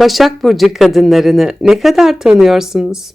Başak Burcu kadınlarını ne kadar tanıyorsunuz?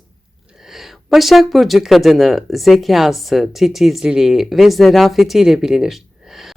Başak Burcu kadını zekası, titizliliği ve zarafetiyle bilinir.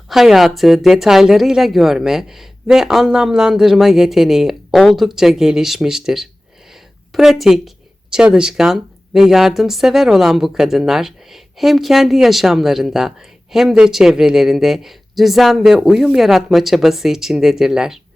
Hayatı detaylarıyla görme ve anlamlandırma yeteneği oldukça gelişmiştir. Pratik, çalışkan ve yardımsever olan bu kadınlar hem kendi yaşamlarında hem de çevrelerinde düzen ve uyum yaratma çabası içindedirler.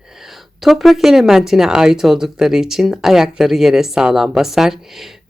Toprak elementine ait oldukları için ayakları yere sağlam basar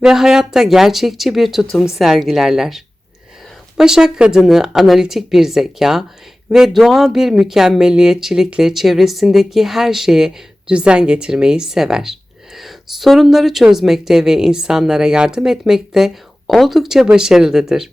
ve hayatta gerçekçi bir tutum sergilerler. Başak kadını analitik bir zeka ve doğal bir mükemmelliyetçilikle çevresindeki her şeye düzen getirmeyi sever. Sorunları çözmekte ve insanlara yardım etmekte oldukça başarılıdır.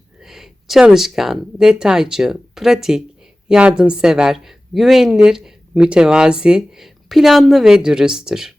Çalışkan, detaycı, pratik, yardımsever, güvenilir, mütevazi, planlı ve dürüsttür.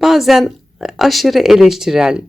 Bazen aşırı eleştirel,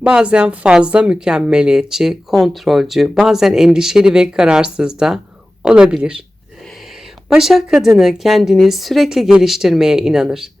bazen fazla mükemmeliyetçi, kontrolcü, bazen endişeli ve kararsız da olabilir. Başak kadını kendini sürekli geliştirmeye inanır.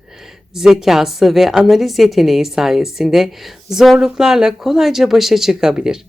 Zekası ve analiz yeteneği sayesinde zorluklarla kolayca başa çıkabilir.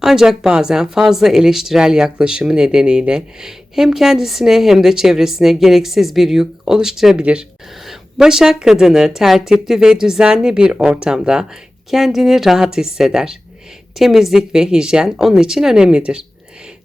Ancak bazen fazla eleştirel yaklaşımı nedeniyle hem kendisine hem de çevresine gereksiz bir yük oluşturabilir. Başak kadını tertipli ve düzenli bir ortamda kendini rahat hisseder. Temizlik ve hijyen onun için önemlidir.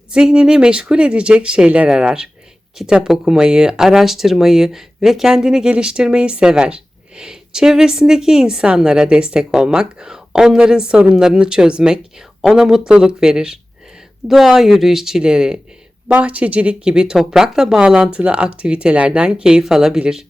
Zihnini meşgul edecek şeyler arar. Kitap okumayı, araştırmayı ve kendini geliştirmeyi sever. Çevresindeki insanlara destek olmak, onların sorunlarını çözmek ona mutluluk verir. Doğa yürüyüşçileri, bahçecilik gibi toprakla bağlantılı aktivitelerden keyif alabilir.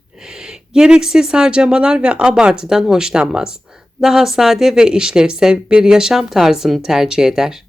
Gereksiz harcamalar ve abartıdan hoşlanmaz. Daha sade ve işlevsel bir yaşam tarzını tercih eder.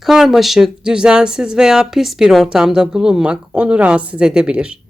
Karmaşık, düzensiz veya pis bir ortamda bulunmak onu rahatsız edebilir.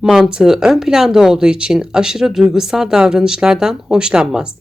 Mantığı ön planda olduğu için aşırı duygusal davranışlardan hoşlanmaz.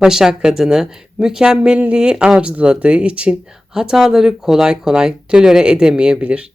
Başak kadını mükemmelliği arzuladığı için hataları kolay kolay tölere edemeyebilir.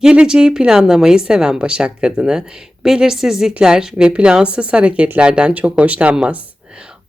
Geleceği planlamayı seven Başak kadını belirsizlikler ve plansız hareketlerden çok hoşlanmaz.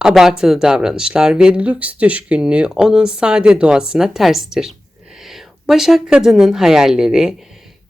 Abartılı davranışlar ve lüks düşkünlüğü onun sade doğasına terstir. Başak kadının hayalleri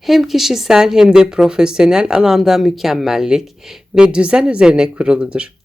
hem kişisel hem de profesyonel alanda mükemmellik ve düzen üzerine kuruludur.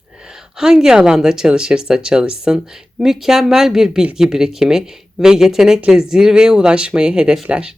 Hangi alanda çalışırsa çalışsın mükemmel bir bilgi birikimi ve yetenekle zirveye ulaşmayı hedefler.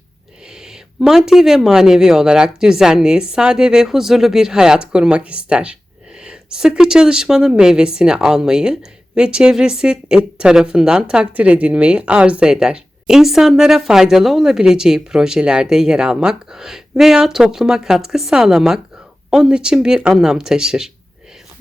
Maddi ve manevi olarak düzenli, sade ve huzurlu bir hayat kurmak ister. Sıkı çalışmanın meyvesini almayı ve çevresi tarafından takdir edilmeyi arzu eder. İnsanlara faydalı olabileceği projelerde yer almak veya topluma katkı sağlamak onun için bir anlam taşır.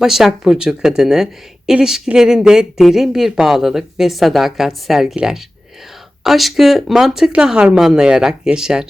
Başak Burcu kadını ilişkilerinde derin bir bağlılık ve sadakat sergiler. Aşkı mantıkla harmanlayarak yaşar.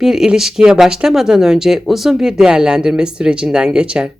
Bir ilişkiye başlamadan önce uzun bir değerlendirme sürecinden geçer.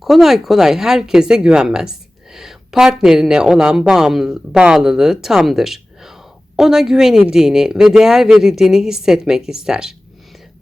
Kolay kolay herkese güvenmez. Partnerine olan bağlılığı tamdır. Ona güvenildiğini ve değer verildiğini hissetmek ister.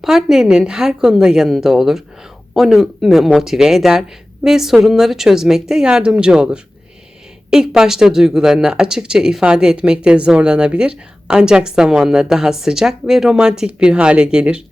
Partnerinin her konuda yanında olur, onu motive eder ve sorunları çözmekte yardımcı olur. İlk başta duygularını açıkça ifade etmekte zorlanabilir ancak zamanla daha sıcak ve romantik bir hale gelir.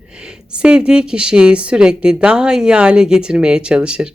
Sevdiği kişiyi sürekli daha iyi hale getirmeye çalışır.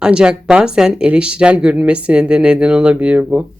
Ancak bazen eleştirel görünmesine de neden olabilir bu.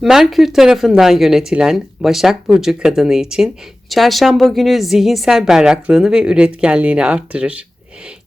Merkür tarafından yönetilen Başak Burcu kadını için çarşamba günü zihinsel berraklığını ve üretkenliğini arttırır.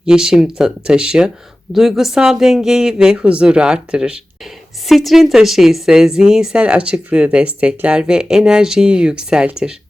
Yeşim taşı duygusal dengeyi ve huzuru arttırır. Sitrin taşı ise zihinsel açıklığı destekler ve enerjiyi yükseltir.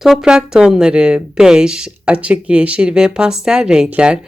Toprak tonları, bej, açık yeşil ve pastel renkler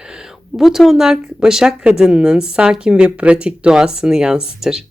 bu tonlar Başak kadınının sakin ve pratik doğasını yansıtır.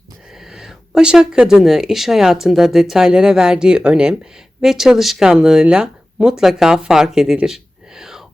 Başak kadını iş hayatında detaylara verdiği önem ve çalışkanlığıyla mutlaka fark edilir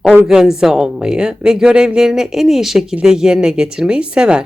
organize olmayı ve görevlerini en iyi şekilde yerine getirmeyi sever.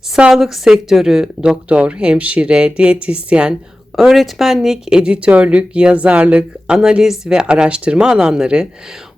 Sağlık sektörü, doktor, hemşire, diyetisyen, öğretmenlik, editörlük, yazarlık, analiz ve araştırma alanları,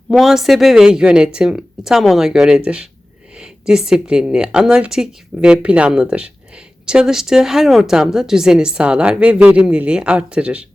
muhasebe ve yönetim tam ona göredir. Disiplinli, analitik ve planlıdır. Çalıştığı her ortamda düzeni sağlar ve verimliliği arttırır.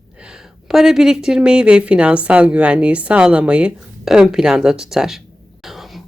Para biriktirmeyi ve finansal güvenliği sağlamayı ön planda tutar.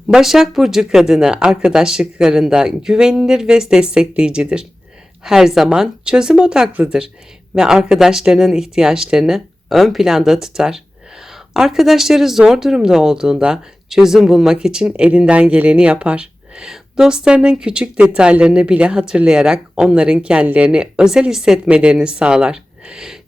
Başak Burcu kadını arkadaşlıklarında güvenilir ve destekleyicidir. Her zaman çözüm odaklıdır ve arkadaşlarının ihtiyaçlarını ön planda tutar. Arkadaşları zor durumda olduğunda çözüm bulmak için elinden geleni yapar. Dostlarının küçük detaylarını bile hatırlayarak onların kendilerini özel hissetmelerini sağlar.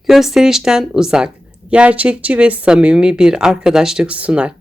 Gösterişten uzak, gerçekçi ve samimi bir arkadaşlık sunar.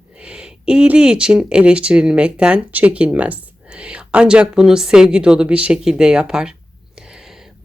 İyiliği için eleştirilmekten çekinmez. Ancak bunu sevgi dolu bir şekilde yapar.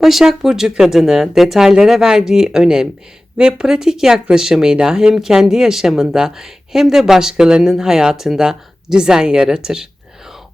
Başak Burcu kadını detaylara verdiği önem ve pratik yaklaşımıyla hem kendi yaşamında hem de başkalarının hayatında düzen yaratır.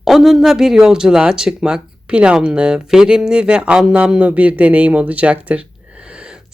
Onunla bir yolculuğa çıkmak planlı, verimli ve anlamlı bir deneyim olacaktır.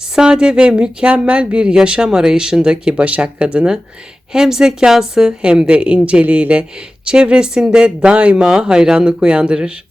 Sade ve mükemmel bir yaşam arayışındaki Başak kadını hem zekası hem de inceliğiyle çevresinde daima hayranlık uyandırır.